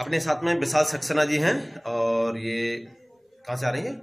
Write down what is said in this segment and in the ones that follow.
अपने साथ में विशाल सक्सेना जी हैं और ये कहाँ से आ रही हैं?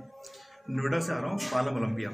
नोएडा से आ रहा हूँ Palam Olympia.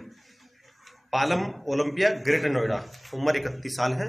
Palam Olympia greater Noida. उम्र इकतीस साल है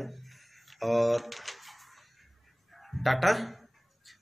और टाटा?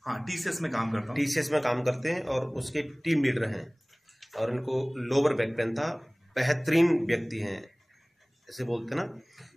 हाँ टीसीएस में काम करता हूँ। टीसीएस में काम करते हैं और उसके टीम लीडर हैं। और इनको लोअर बैक पेन था बेहतरीन व्यक्ति हैं। ऐसे बोलते ना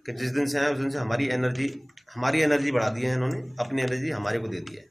कि जिस दिन से आए उस दिन से हमारी एनर्जी हमारी एनर्जी बढ़ा दी है इन्होंने अपनी एनर्जी हमारे को दे दी है।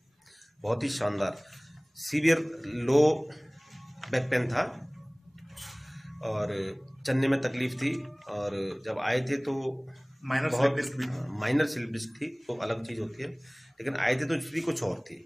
बहुत ही शानदार। सीवियर लो बैक पेन था और चलने में तकलीफ़ थी और जब आए थे तो माइनर बहुत माइनर स्लिप डिस्क थी। तो अलग चीज़ होती है। लेकिन आए थे तो स्थिति कुछ और थी।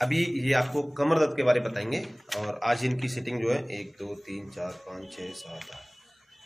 अभी ये आपको कमर दर्द के बारे में बताएँगे और आज इनकी सीटिंग जो है एक दो तीन चार पाँच छः सात आठ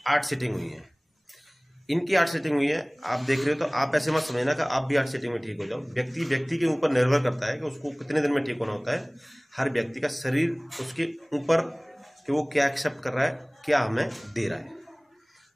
आठ सीटिंग हुई है। इनकी आठ सेटिंग हुई है, आप देख रहे हो तो आप ऐसे मत समझना कि आप भी आठ सेटिंग में ठीक हो जाओ। व्यक्ति व्यक्ति के ऊपर निर्भर करता है कि उसको कितने दिन में ठीक होना होता है। हर व्यक्ति का शरीर उसके ऊपर कि वो क्या एक्सेप्ट कर रहा है, क्या हमें दे रहा है।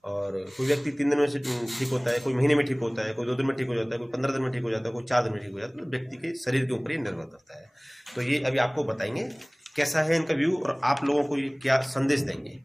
और कोई व्यक्ति तीन दिन में से ठीक होता है, कोई महीने में ठीक होता है, कोई दो दिन में ठीक हो जाता है, कोई पंद्रह दिन में ठीक हो जाता है, कोई चार दिन में ठीक हो जाता है तो व्यक्ति के शरीर के ऊपर ये निर्भर करता है। तो ये अभी आपको बताएँगे कैसा है इनका व्यू और आप लोगों को ये क्या संदेश देंगे।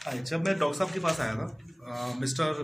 जब मैं डॉक्टर साहब के पास आया था मिस्टर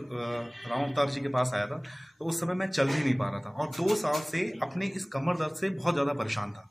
राम अवतार जी के पास आया था तो उस समय मैं चल भी नहीं पा रहा था और दो साल से अपने इस कमर दर्द से बहुत ज़्यादा परेशान था।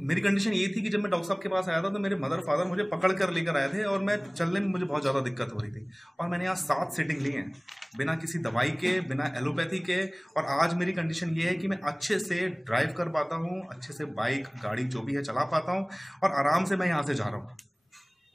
मेरी कंडीशन ये थी कि जब मैं डॉक्टर साहब के पास आया था तो मेरे मदर फादर मुझे पकड़ कर लेकर आए थे और मैं चलने में मुझे बहुत ज़्यादा दिक्कत हो रही थी। और मैंने यहाँ सात सीटिंग ली हैं, बिना किसी दवाई के, बिना एलोपैथी के। और आज मेरी कंडीशन ये है कि मैं अच्छे से ड्राइव कर पाता हूँ, अच्छे से बाइक गाड़ी जो भी है चला पाता हूँ और आराम से मैं यहाँ से जा रहा हूँ।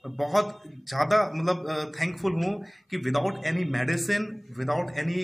बहुत ज़्यादा मतलब थैंकफुल हूँ कि without any medicine without any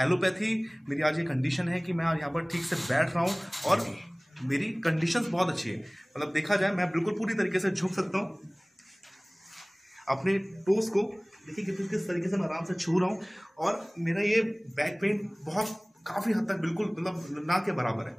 allopathy मेरी आज ये कंडीशन है कि मैं यहाँ पर ठीक से बैठ रहा हूँ और मेरी कंडीशंस बहुत अच्छी है। मतलब देखा जाए मैं बिल्कुल पूरी तरीके से झुक सकता हूँ। अपने टोस को देखिए कि किस तरीके से मैं आराम से छू रहा हूँ और मेरा ये बैक पेन बहुत काफ़ी हद तक बिल्कुल मतलब ना के बराबर है।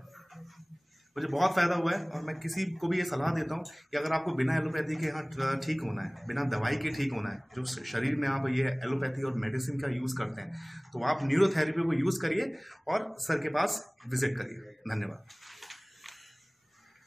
मुझे बहुत फ़ायदा हुआ है और मैं किसी को भी ये सलाह देता हूँ कि अगर आपको बिना एलोपैथी के यहाँ ठीक होना है, बिना दवाई के ठीक होना है, जो शरीर में आप ये एलोपैथी और मेडिसिन का यूज़ करते हैं तो आप न्यूरोथेरेपी को यूज़ करिए और सर के पास विज़िट करिए। धन्यवाद।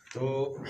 तो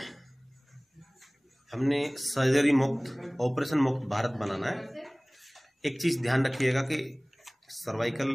हमने सर्जरी मुक्त, ऑपरेशन मुक्त भारत बनाना है। एक चीज़ ध्यान रखिएगा कि cervical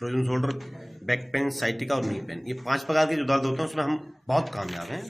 frozen shoulder back pain sciatica और नी पेन। ये पाँच प्रकार के जो दर्द होते हैं उसमें हम बहुत कामयाब हैं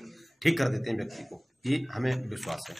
ठीक कर देते हैं व्यक्ति को। ये हमें विश्वास है।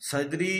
सर्जरी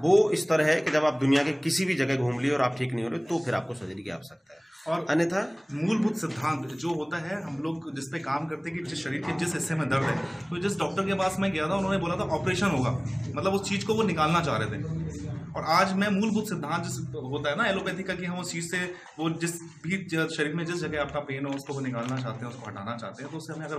वो इस तरह है कि जब आप दुनिया के किसी भी जगह घूम लिए और आप ठीक नहीं हो रहे तो फिर आपको सर्जरी की आवश्यकता है। और अन्यथा मूलभूत सिद्धांत जो होता है हम लोग जिस पे काम करते हैं कि जिस शरीर के जिस हिस्से में दर्द है तो जिस डॉक्टर के पास मैं गया था उन्होंने बोला था ऑपरेशन होगा। मतलब उस चीज़ को वो निकालना चाह रहे थे। और आज मैं मूलभूत सिद्धांत जिस होता है ना एलोपैथी का कि हम उस चीज़ से, वो जिस भी शरीर में जिस जगह आपका पेन हो, उसको निकालना चाहते हैं, उसको हटाना चाहते हैं तो उससे हमें अगर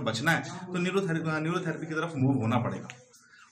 बचना है तो न्यूरोथेरेपी न्यूरोथेरेपी की तरफ़ मूव होना पड़ेगा।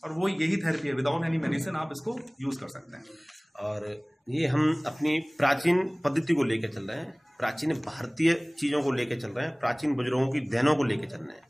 और वो यही थेरेपी है विदाउट एनी मेडिसिन आप इसको यूज़ कर सकते हैं। और ये हम अपनी प्राचीन पद्धति को लेकर चल रहे हैं, प्राचीन भारतीय चीज़ों को लेकर चल रहे हैं, प्राचीन बुज़ुर्गों की देनों को लेकर चल रहे हैं।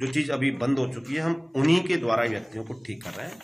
जो चीज़ अभी बंद हो चुकी है, हम उन्हीं के द्वारा व्यक्तियों को ठीक कर रहे हैं।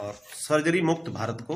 और सर्जरी मुक्त भारत को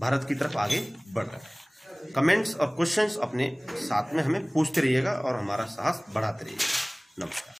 भारत की तरफ़ आगे बढ़ रहा है। कमेंट्स और क्वेश्चंस अपने साथ में हमें पूछते रहिएगा और हमारा साहस बढ़ाते रहिएगा। नमस्कार।